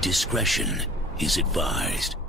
Discretion is advised.